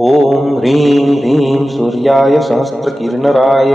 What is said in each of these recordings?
ॐ ह्रीं ह्रीं सूर्याय सहस्रकिरणराय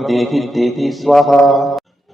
देहि देहि स्वाहा।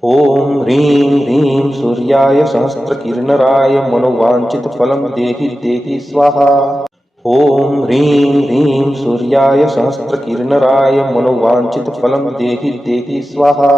ॐ ह्रीं ह्रीं सूर्याय सहस्रकिरणराय मनोवाञ्छितफलं देहि देहि स्वाहा। ॐ ह्रीं ह्रीं सूर्याय सहस्रकिरणराय मनोवाञ्छितफलं देहि देहि स्वाहा।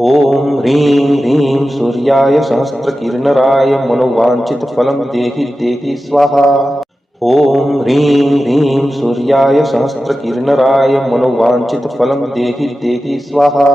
ॐ ह्रीं ह्रीं सूर्याय सहस्रकिरणराय मनोवाञ्छितफलं देहि देहि स्वाहा। ॐ ह्रीं ह्रीं सूर्याय सहस्रकिरणराय मनोवाञ्छितफलं देहि देहि स्वाहा।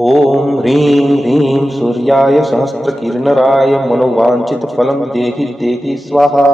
ॐ ह्रीं ह्रीं सूर्याय सहस्रकिरणराय मनोवाञ्छितफलं देहि देहि स्वाहा।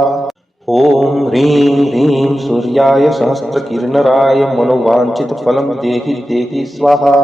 ॐ ह्रीं ह्रीं सूर्याय सहस्रकिरणराय मनोवाञ्छितफलं देहि देहि स्वाहा।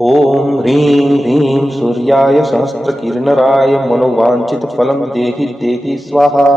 ॐ ह्रीं ह्रीं सूर्याय सहस्रकिरणराय मनोवाञ्छितफलं देहि देहि स्वाहा।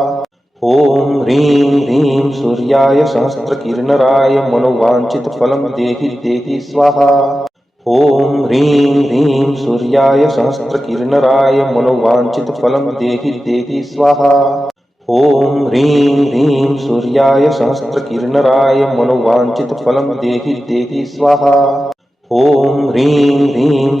ॐ ह्रीं ह्रीं सूर्याय सहस्रकिरणराय मनोवाञ्छितफलं देहि देहि स्वाहा। ॐ ह्रीं ह्रीं सूर्याय सहस्रकिरणराय मनोवाञ्छितफलं देहि देहि स्वाहा। ॐ ह्रीं ह्रीं सूर्याय सहस्रकिरणराय मनोवाञ्छितफलं देहि देहि स्वाहा। ॐ ह्रीं ह्रीं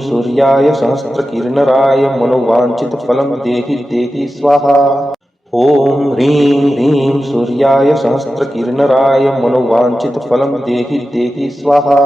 सूर्याय सहस्रकिरणराय मनोवाञ्छितफलं देहि देहि स्वाहा। ॐ ह्रीं ह्रीं सूर्याय सहस्रकिरणराय मनोवाञ्छितफलं देहि देहि स्वाहा।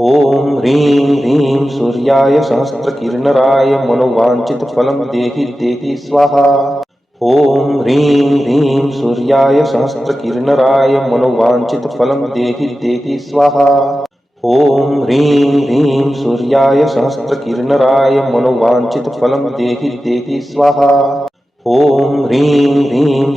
ॐ ह्रीं ह्रीं सूर्याय सहस्रकिरणराय मनोवाञ्छितफलं देहि देहि स्वाहा। ॐ ह्रीं ह्रीं सूर्याय सहस्रकिरणराय मनोवाञ्छितफलं देहि देहि स्वाहा। ॐ ह्रीं ह्रीं सूर्याय सहस्रकिरणराय मनोवाञ्छितफलं देहि देहि स्वाहा। ॐ ह्रीं ह्रीं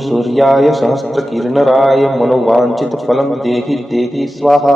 सूर्याय सहस्रकिरणराय मनोवाञ्छितफलं देहि देहि स्वाहा।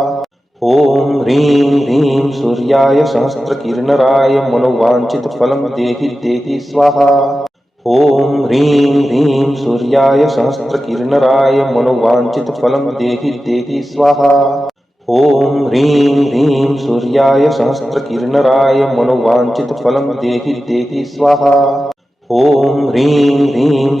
ॐ ह्रीं ह्रीं सूर्याय सहस्रकिरणराय मनोवाञ्छितफलं देहि देहि स्वाहा। ॐ ह्रीं ह्रीं सूर्याय सहस्रकिरणराय मनोवाञ्छितफलं देहि देहि स्वाहा। ॐ ह्रीं ह्रीं सूर्याय सहस्रकिरणराय मनोवाञ्छितफलं देहि देहि स्वाहा। ॐ ह्रीं ह्रीं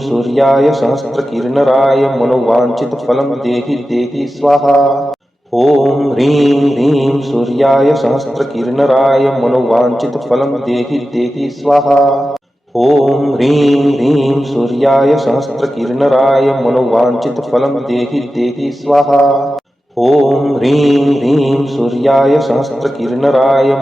सूर्याय सहस्रकिरणराय मनोवाञ्छितफलं देहि देहि स्वाहा। ॐ ह्रीं ह्रीं सूर्याय सहस्रकिरणराय मनोवाञ्छितफलं देहि देहि स्वाहा। ॐ ह्रीं ह्रीं सूर्याय सहस्रकिरणराय मनोवाञ्छितफलं देहि देहि स्वाहा। ॐ ह्रीं ह्रीं सूर्याय सहस्रकिरणराय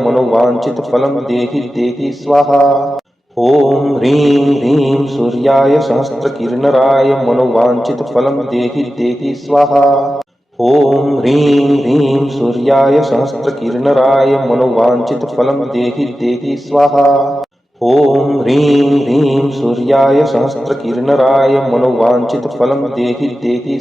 मनोवाञ्छितफलं देहि देहि स्वाहा। ॐ ह्रीं ह्रीं सूर्याय सहस्रकिरणराय मनोवाञ्छितफलं देहि देहि स्वाहा। ॐ ह्रीं ह्रीं सूर्याय सहस्रकिरणराय मनोवाञ्छितफलं देहि देहि स्वाहा। ॐ ह्रीं ह्रीं सूर्याय सहस्रकिरणराय मनोवाञ्छितफलं देहि देहि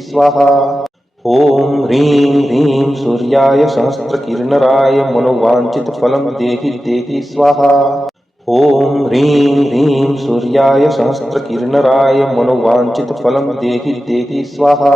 स्वाहा। ॐ ह्रीं ह्रीं सूर्याय सहस्रकिरणराय मनोवाञ्छितफलं देहि देहि स्वाहा। ॐ ह्रीं ह्रीं सूर्याय सहस्रकिरणराय मनोवाञ्छितफलं देहि देहि स्वाहा।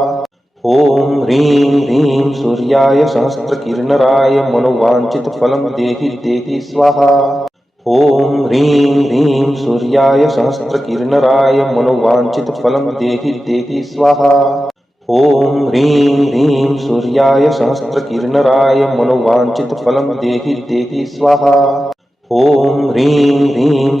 ॐ ह्रीं ह्रीं सूर्याय सहस्रकिरणराय मनोवाञ्छितफलं देहि देहि स्वाहा। ॐ ह्रीं ह्रीं सूर्याय सहस्रकिरणराय मनोवाञ्छितफलं देहि देहि स्वाहा। ॐ ह्रीं ह्रीं सूर्याय सहस्रकिरणराय मनोवाञ्छितफलं देहि देहि स्वाहा। ॐ ह्रीं ह्रीं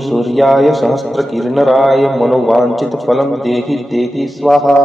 सूर्याय सहस्रकिरणराय मनोवाञ्छितफलं देहि देहि स्वाहा।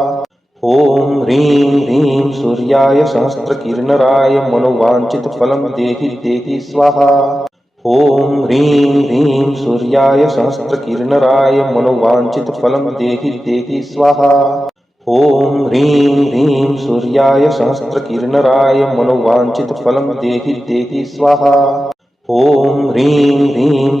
ॐ ह्रीं ह्रीं सूर्याय सहस्रकिरणराय मनोवाञ्छितफलं देहि देहि स्वाहा। ॐ ह्रीं ह्रीं सूर्याय सहस्रकिरणराय मनोवाञ्छितफलं देहि देहि स्वाहा। ॐ ह्रीं ह्रीं सूर्याय सहस्रकिरणराय मनोवाञ्छितफलं देहि देहि स्वाहा। ॐ ह्रीं ह्रीं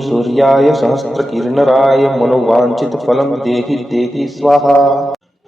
सूर्याय सहस्रकिरणराय मनोवाञ्छितफलं देहि देहि स्वाहा।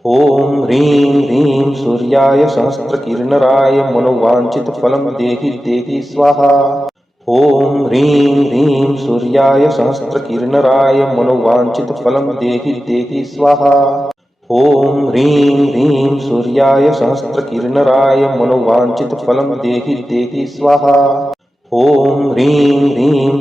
ॐ ह्रीं ह्रीं सूर्याय सहस्रकिरणराय मनोवाञ्छितफलं देहि देहि स्वाहा। ॐ ह्रीं ह्रीं सूर्याय सहस्रकिरणराय मनोवाञ्छितफलं देहि देहि स्वाहा। ॐ ह्रीं ह्रीं सूर्याय सहस्रकिरणराय मनोवाञ्छितफलं देहि देहि स्वाहा। ॐ ह्रीं ह्रीं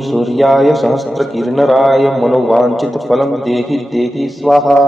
सूर्याय सहस्रकिरणराय मनोवाञ्छितफलं देहि देहि स्वाहा।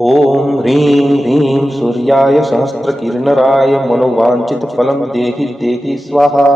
ॐ ह्रीं ह्रीं सूर्याय सहस्रकिरणराय मनोवाञ्छितफलं देहि देहि स्वाहा।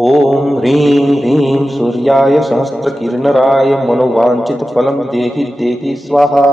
ॐ ह्रीं ह्रीं सूर्याय सहस्रकिरणराय मनोवाञ्छितफलं देहि देहि स्वाहा।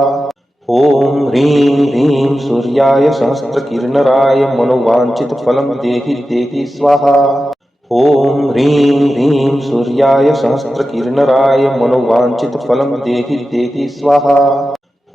ॐ ह्रीं ह्रीं सूर्याय सहस्रकिरणराय मनोवाञ्छितफलं देहि देहि स्वाहा। ॐ ह्रीं ह्रीं सूर्याय सहस्रकिरणराय मनोवाञ्छितफलं देहि देहि स्वाहा।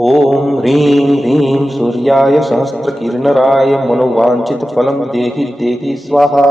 ॐ ह्रीं ह्रीं सूर्याय सहस्रकिरणराय मनोवाञ्छितफलं देहि देहि स्वाहा।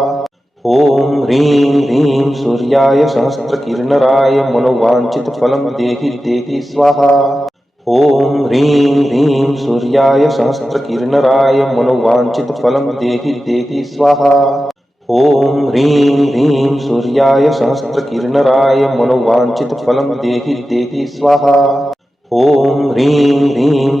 ॐ ह्रीं ह्रीं सूर्याय सहस्रकिरणराय मनोवाञ्छितफलं देहि देहि स्वाहा। ॐ ह्रीं ह्रीं सूर्याय सहस्रकिरणराय मनोवाञ्छितफलं देहि देहि स्वाहा। ॐ ह्रीं ह्रीं सूर्याय सहस्रकिरणराय मनोवाञ्छितफलं देहि देहि स्वाहा। ॐ ह्रीं ह्रीं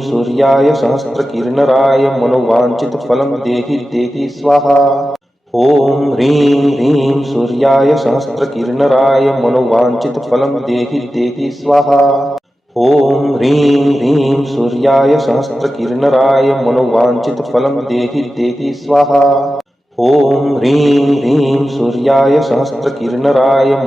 सूर्याय सहस्रकिरणराय मनोवाञ्छितफलं देहि देहि स्वाहा। ॐ ह्रीं ह्रीं सूर्याय सहस्रकिरणराय मनोवाञ्छितफलं देहि देहि स्वाहा। ॐ ह्रीं ह्रीं सूर्याय सहस्रकिरणराय मनोवाञ्छितफलं देहि देहि स्वाहा। ॐ ह्रीं ह्रीं सूर्याय सहस्रकिरणराय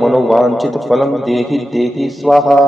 मनोवाञ्छितफलं देहि देहि स्वाहा।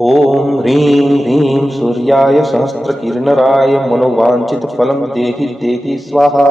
ॐ ह्रीं ह्रीं सूर्याय सहस्रकिरणराय मनोवाञ्छितफलं देहि देहि स्वाहा।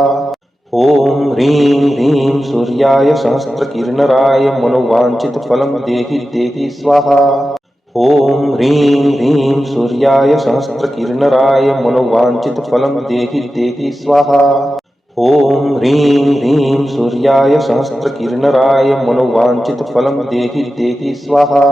ॐ ह्रीं ह्रीं सूर्याय सहस्रकिरणराय मनोवाञ्छितफलं देहि देहि स्वाहा। ॐ ह्रीं ह्रीं सूर्याय सहस्रकिरणराय मनोवाञ्छितफलं देहि देहि स्वाहा। ॐ ह्रीं ह्रीं सूर्याय सहस्रकिरणराय मनोवाञ्छितफलं देहि देहि स्वाहा।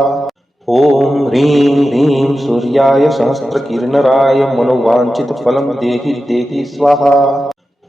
ॐ ह्रीं ह्रीं सूर्याय सहस्रकिरणराय मनोवाञ्छितफलं देहि देहि स्वाहा।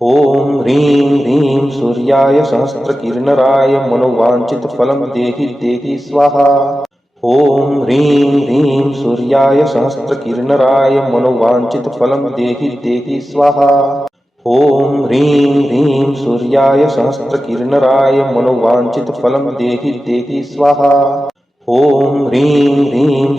ॐ ह्रीं ह्रीं सूर्याय सहस्रकिरणराय मनोवाञ्छितफलं देहि देहि स्वाहा। ॐ ह्रीं ह्रीं सूर्याय सहस्रकिरणराय मनोवाञ्छितफलं देहि देहि स्वाहा। ॐ ह्रीं ह्रीं सूर्याय सहस्रकिरणराय मनोवाञ्छितफलं देहि देहि स्वाहा। ॐ ह्रीं ह्रीं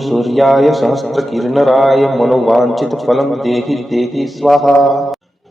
सूर्याय सहस्रकिरणराय मनोवाञ्छितफलं देहि देहि स्वाहा।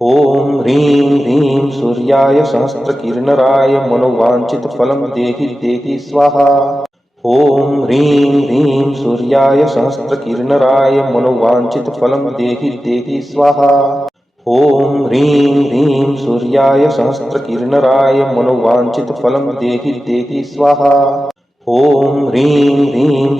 ॐ ह्रीं ह्रीं सूर्याय सहस्रकिरणराय मनोवाञ्छितफलं देहि देहि स्वाहा। ॐ ह्रीं ह्रीं सूर्याय सहस्रकिरणराय मनोवाञ्छितफलं देहि देहि स्वाहा। ॐ ह्रीं ह्रीं सूर्याय सहस्रकिरणराय मनोवाञ्छितफलं देहि देहि स्वाहा। ॐ ह्रीं ह्रीं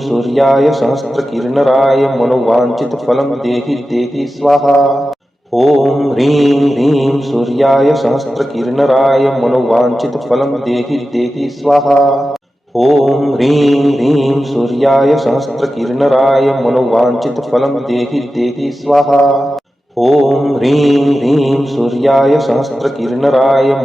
सूर्याय सहस्रकिरणराय मनोवाञ्छितफलं देहि देहि स्वाहा। ॐ ह्रीं ह्रीं सूर्याय सहस्रकिरणराय मनोवाञ्छितफलं देहि देहि स्वाहा। ॐ ह्रीं ह्रीं सूर्याय सहस्रकिरणराय मनोवाञ्छितफलं देहि देहि स्वाहा। ॐ ह्रीं ह्रीं सूर्याय सहस्रकिरणराय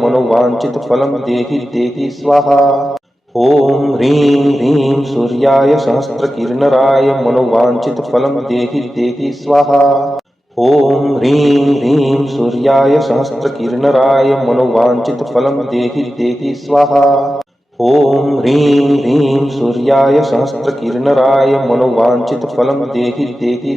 मनोवाञ्छितफलं देहि देहि स्वाहा। ॐ ह्रीं ह्रीं सूर्याय सहस्रकिरणराय मनोवाञ्छितफलं देहि देहि स्वाहा। ॐ ह्रीं ह्रीं सूर्याय सहस्रकिरणराय मनोवाञ्छितफलं देहि देहि स्वाहा। ॐ ह्रीं ह्रीं सूर्याय सहस्रकिरणराय मनोवाञ्छितफलं देहि देहि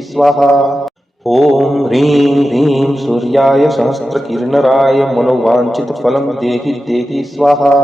स्वाहा। ॐ ह्रीं ह्रीं सूर्याय सहस्रकिरणराय मनोवाञ्छितफलं देहि देहि स्वाहा।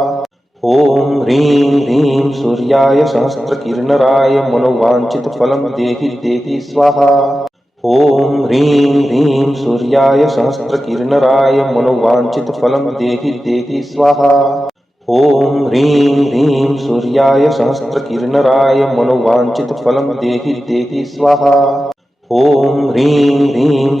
ॐ ह्रीं ह्रीं सूर्याय सहस्रकिरणराय मनोवाञ्छितफलं देहि देहि स्वाहा। ॐ ह्रीं ह्रीं सूर्याय सहस्रकिरणराय मनोवाञ्छितफलं देहि देहि स्वाहा। ॐ ह्रीं ह्रीं सूर्याय सहस्रकिरणराय मनोवाञ्छितफलं देहि देहि स्वाहा। ॐ ह्रीं ह्रीं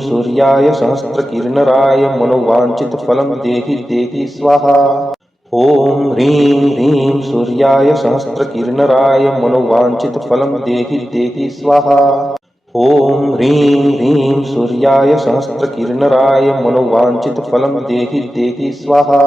सूर्याय सहस्रकिरणराय मनोवाञ्छितफलं देहि देहि स्वाहा। ॐ ह्रीं ह्रीं सूर्याय सहस्रकिरणराय मनोवाञ्छितफलं देहि देहि स्वाहा। ॐ ह्रीं ह्रीं सूर्याय सहस्रकिरणराय मनोवाञ्छितफलं देहि देहि स्वाहा।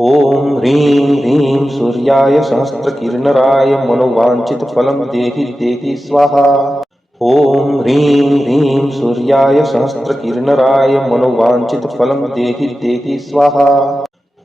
ॐ ह्रीं ह्रीं सूर्याय सहस्रकिरणराय मनोवाञ्छितफलं देहि देहि स्वाहा। ॐ ह्रीं ह्रीं सूर्याय सहस्रकिरणराय मनोवाञ्छितफलं देहि देहि स्वाहा।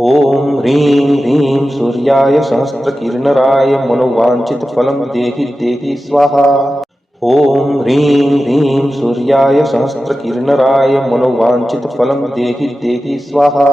ॐ ह्रीं ह्रीं सूर्याय सहस्रकिरणराय मनोवाञ्छितफलं देहि देहि स्वाहा। ॐ ह्रीं ह्रीं सूर्याय सहस्रकिरणराय मनोवाञ्छितफलं देहि देहि स्वाहा।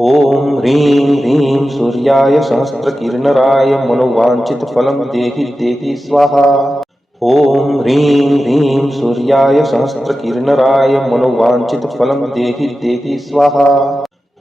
ॐ ह्रीं ह्रीं सूर्याय सहस्रकिरणराय मनोवाञ्छितफलं देहि देहि स्वाहा। ॐ ह्रीं ह्रीं सूर्याय सहस्रकिरणराय मनोवाञ्छितफलं देहि देहि स्वाहा।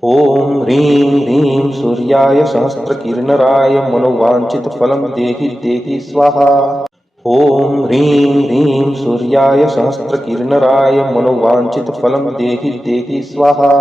ॐ ह्रीं ह्रीं सूर्याय सहस्रकिरणराय मनोवाञ्छितफलं देहि देहि स्वाहा। ॐ ह्रीं ह्रीं सूर्याय सहस्रकिरणराय मनोवाञ्छितफलं देहि देहि स्वाहा।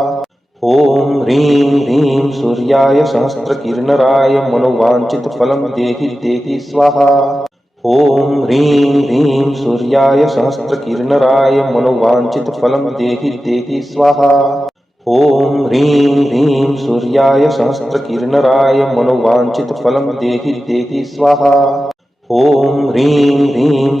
ॐ ह्रीं ह्रीं सूर्याय सहस्रकिरणराय मनोवाञ्छितफलं देहि देहि स्वाहा। ॐ ह्रीं ह्रीं सूर्याय सहस्रकिरणराय मनोवाञ्छितफलं देहि देहि स्वाहा। ॐ ह्रीं ह्रीं सूर्याय सहस्रकिरणराय मनोवाञ्छितफलं देहि देहि स्वाहा। ॐ ह्रीं ह्रीं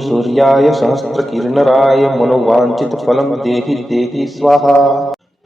सूर्याय सहस्रकिरणराय मनोवाञ्छितफलं देहि देहि स्वाहा।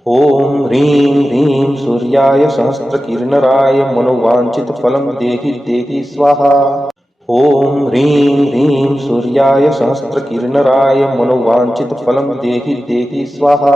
ॐ ह्रीं ह्रीं सूर्याय सहस्रकिरणराय मनोवाञ्छितफलं देहि देहि स्वाहा। ॐ ह्रीं ह्रीं सूर्याय सहस्रकिरणराय मनोवाञ्छितफलं देहि देहि स्वाहा।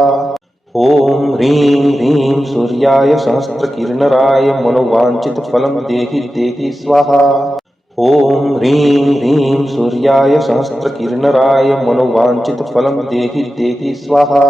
ॐ ह्रीं ह्रीं सूर्याय सहस्रकिरणराय मनोवाञ्छितफलं देहि देहि स्वाहा। ॐ ह्रीं ह्रीं सूर्याय सहस्रकिरणराय मनोवाञ्छितफलं देहि देहि स्वाहा।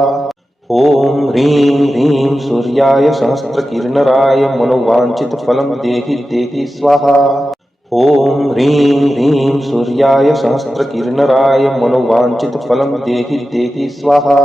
ॐ ह्रीं ह्रीं सूर्याय सहस्रकिरणराय मनोवाञ्छितफलं देहि देहि स्वाहा। ॐ ह्रीं ह्रीं सूर्याय सहस्रकिरणराय मनोवाञ्छितफलं देहि देहि स्वाहा।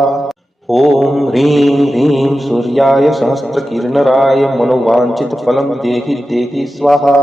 ॐ ह्रीं ह्रीं सूर्याय सहस्रकिरणराय मनोवाञ्छितफलं देहि देहि स्वाहा।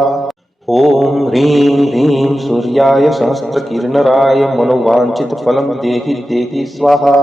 ॐ ह्रीं ह्रीं सूर्याय सहस्रकिरणराय मनोवाञ्छितफलं देहि देहि स्वाहा।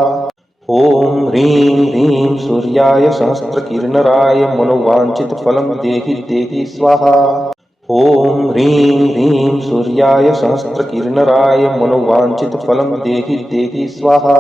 ॐ ह्रीं ह्रीं सूर्याय सहस्रकिरणराय मनोवाञ्छितफलं देहि देहि स्वाहा। ॐ ह्रीं ह्रीं सूर्याय सहस्रकिरणराय मनोवाञ्छितफलं देहि देहि स्वाहा।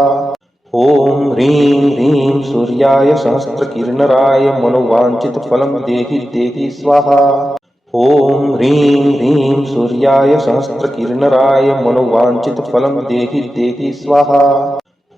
ॐ ह्रीं ह्रीं सूर्याय सहस्रकिरणराय मनोवाञ्छितफलं देहि देहि स्वाहा। ॐ ह्रीं ह्रीं सूर्याय सहस्रकिरणराय मनोवाञ्छितफलं देहि देहि स्वाहा।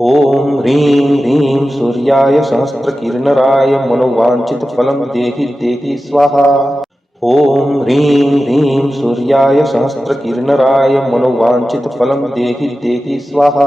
ॐ ह्रीं ह्रीं सूर्याय सहस्रकिरणराय मनोवाञ्छितफलं देहि देहि स्वाहा। ॐ ह्रीं ह्रीं सूर्याय सहस्रकिरणराय मनोवाञ्छितफलं देहि देहि स्वाहा।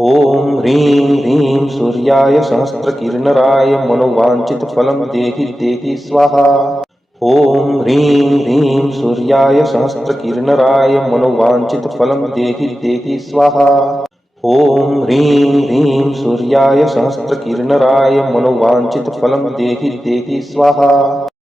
ॐ ह्रीं ह्रीं सूर्याय सहस्रकिरणराय मनोवाञ्छितफलं देहि देहि स्वाहा। ॐ ह्रीं ह्रीं सूर्याय सहस्रकिरणराय मनोवाञ्छितफलं देहि देहि स्वाहा। ॐ ह्रीं ह्रीं सूर्याय सहस्रकिरणराय मनोवाञ्छितफलं देहि देहि स्वाहा।